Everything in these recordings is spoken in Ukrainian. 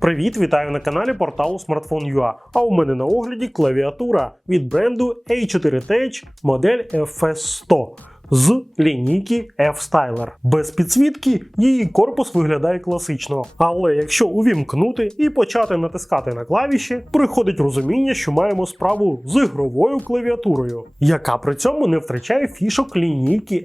Привіт, вітаю на каналі порталу Smartphone.ua. А у мене на огляді клавіатура від бренду A4Tech модель FS100 з лінійки F-Styler. Без підсвітки її корпус виглядає класично. Але якщо увімкнути і почати натискати на клавіші, приходить розуміння, що маємо справу з ігровою клавіатурою, яка при цьому не втрачає фішок лінійки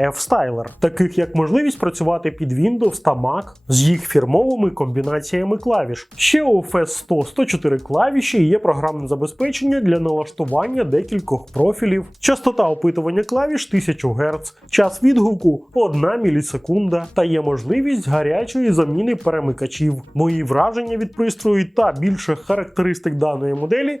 F-Styler, таких як можливість працювати під Windows та Mac з їх фірмовими комбінаціями клавіш. Ще у FS100 104 клавіші є програмне забезпечення для налаштування декількох профілів, частота опитування клавіш 1000 Гц, час відгуку 1 мілісекунда та є можливість гарячої заміни перемикачів. Мої враження від пристрою та більше характеристик даної моделі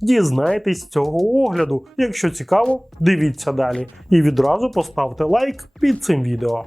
дізнаєтесь з цього огляду. Якщо цікаво, дивіться далі і відразу поставте лайк під цим відео.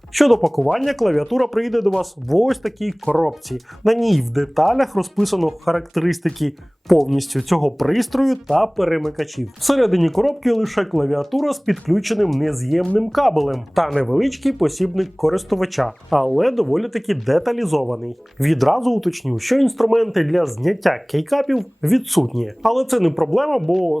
Щодо пакування, клавіатура прийде до вас в ось такій коробці. На ній в деталях розписано характеристики повністю цього пристрою та перемикачів. Всередині коробки лише клавіатура з підключеним нез'ємним кабелем та невеличкий посібник користувача, але доволі таки деталізований. Відразу уточню, що інструменти для зняття кейкапів відсутні, але це не проблема, бо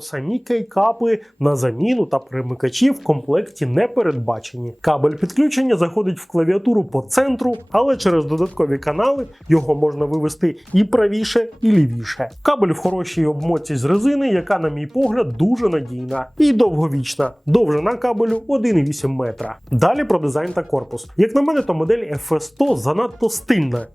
самі кейкапи на заміну та перемикачі в комплекті не передбачені. Кабель підключення заходить в клавіатуру по центру, але через додаткові канали його можна вивести і правіше, і лівіше. Кабель в хорошій обмотці з резини, яка, на мій погляд, дуже надійна і довговічна. Довжина кабелю 1,8 метра. Далі про дизайн та корпус. Як на мене, то модель FS100 занадто стильна,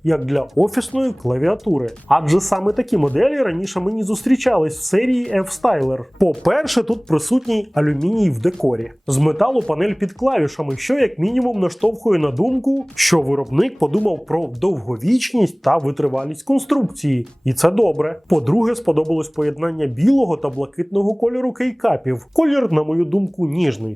як для офісної клавіатури. Адже саме такі моделі раніше мені зустрічались в серії F-Styler. По-перше, тут присутній алюміній в декорі. З металу панель під клавішами, що як мінімум наштовхує на думку, що виробник подумав про довговічність та витривалість конструкції. І це добре. По-друге, сподобалось поєднання білого та блакитного кольору кейкапів. Колір, на мою думку, ніжний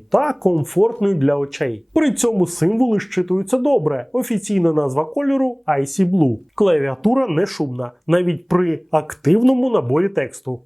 та комфортний для очей. При цьому символи щитуються добре. Офіційна назва кольору Icy Blue. Клавіатура не шумна, навіть при активному наборі тексту.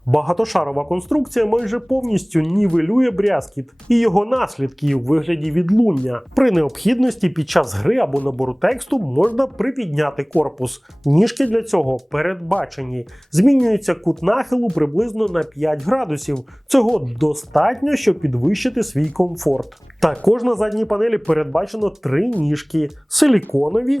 Багатошарова конструкція майже повністю нівелює брязкіт і його наслідки у вигляді відлуння. При необхідності під час гри або набору тексту можна припідняти корпус. Ніжки для цього передбачені. Змінюється кут нахилу приблизно на 5 градусів. Цього достатньо, щоб підвищити свій комфорт. Також на задній панелі передбачено три ніжки силіконові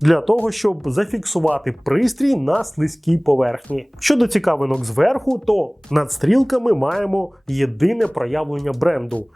для того, щоб зафіксувати пристрій на слизькій поверхні. Щодо цікавинок зверху, то над стрілками маємо єдине проявлення бренду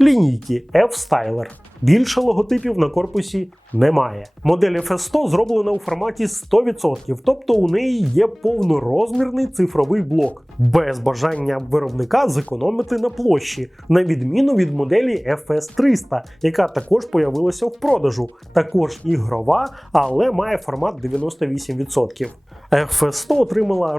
лінійки F-Styler. Більше логотипів на корпусі немає. Модель FS100 зроблена у форматі 100%, тобто у неї є повнорозмірний цифровий блок, без бажання виробника зекономити на площі, на відміну від моделі FS300, яка також появилася в продажу. Також ігрова, але має формат 98%. FS100 отримала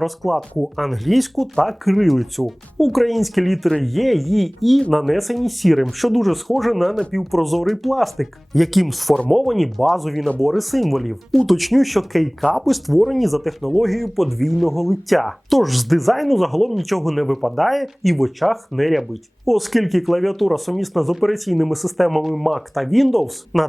розкладку англійську та кирилицю. Українські літери Є, Ї, І нанесені сірим, що дуже схоже на напівпрозорий пластик, яким сформовані базові набори символів. Уточню, що кейкапи створені за технологією подвійного лиття. Тож з дизайну загалом нічого не випадає і в очах не рябить. Оскільки клавіатура сумісна з операційними системами Mac та Windows, на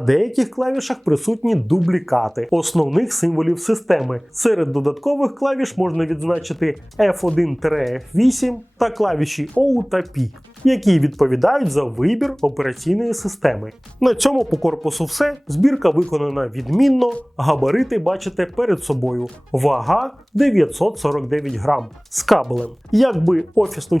деяких клавішах присутні дублікати основних символів системи. Серед додаткових клавіш можна відзначити F1-F8 та клавіші O та P, які відповідають за вибір операційної системи. На цьому по корпусу все. Збірка виконана відмінно, габарити бачите перед собою. Вага 949 грам з кабелем. Якби офісну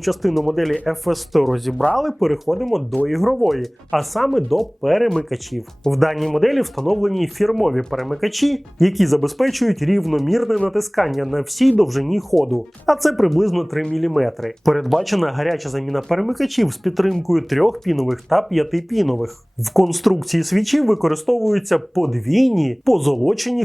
частину моделі FS100 розібрали, переходимо до ігрової, а саме до перемикачів. В даній моделі встановлені фірмові перемикачі, які забезпечують рівномірне натискання на всій довжині ходу, а це приблизно 3 мм. Передбачена гаряча заміна перемикачів з підтримкою трьохпінових та п'ятипінових. В конструкції свічів використовуються подвійні позолочені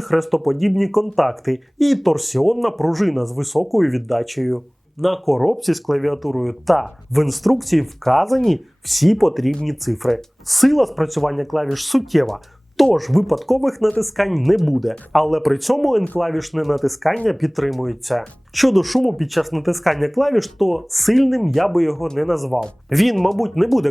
хрестоподібні контакти і торсіонна пружина з високою віддачею. На коробці з клавіатурою та в інструкції вказані всі потрібні цифри. Сила спрацювання клавіш суттєва Тож випадкових натискань не буде, але при цьому енклавішне натискання підтримується. Щодо шуму під час натискання клавіш, то сильним я би його не назвав. Він, мабуть, не буде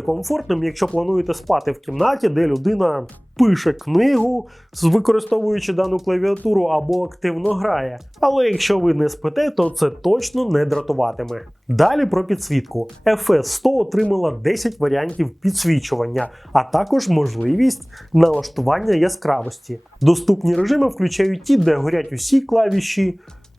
комфортним, якщо плануєте спати в кімнаті, де людина пише книгу, використовуючи дану клавіатуру або активно грає. Але якщо ви не спите, то це точно не дратуватиме. Далі про підсвітку. FS 100 отримала 10 варіантів підсвічування, а також можливість налаштування яскравості. Доступні режими включають ті, де горять усі клавіші,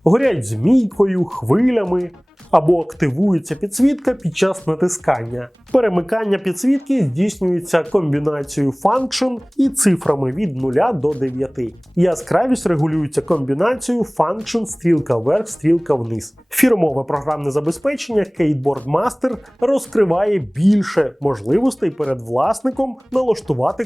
горять змійкою, хвилями. Або активується підсвітка під час натискання. Перемикання підсвітки здійснюється комбінацією function і цифрами від 0 до 9. Яскравість регулюється комбінацією function стрілка вверх, стрілка вниз. Фірмове програмне забезпечення Skateboard Master розкриває більше можливостей перед власником налаштувати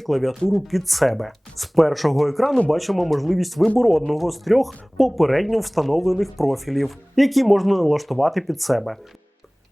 клавіатуру під себе. З першого екрану бачимо можливість вибору одного з трьох попередньо встановлених профілів, які можна налаштувати під себе.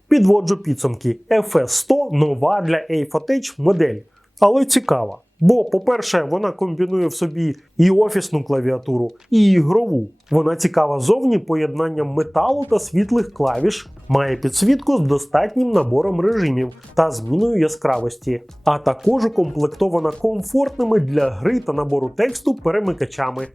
Підводжу підсумки. FS 100 нова для Aifotech модель, але цікава. Бо, по-перше, вона комбінує в собі і офісну клавіатуру, і ігрову. Вона цікава зовні поєднанням металу та світлих клавіш, має підсвітку з достатнім набором режимів та зміною яскравості, а також укомплектована комфортними для гри та набору тексту перемикачами.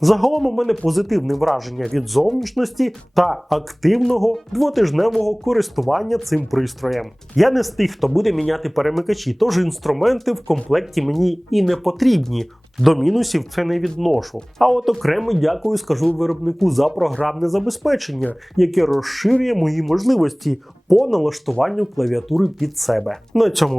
Загалом у мене позитивне враження від зовнішності та активного двотижневого користування цим пристроєм. Я не з тих, хто буде міняти перемикачі, тож інструменти в комплекті мені і не потрібні. До мінусів це не відношу. А от окремо дякую скажу виробнику за програмне забезпечення, яке розширює мої можливості по налаштуванню клавіатури під себе. На цьому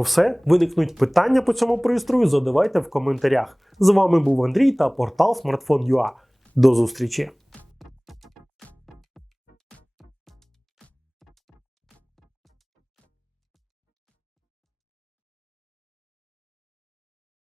все. Виникнуть питання по цьому пристрою, задавайте в коментарях. З вами був Андрій та портал Smartphone.ua. До зустрічі!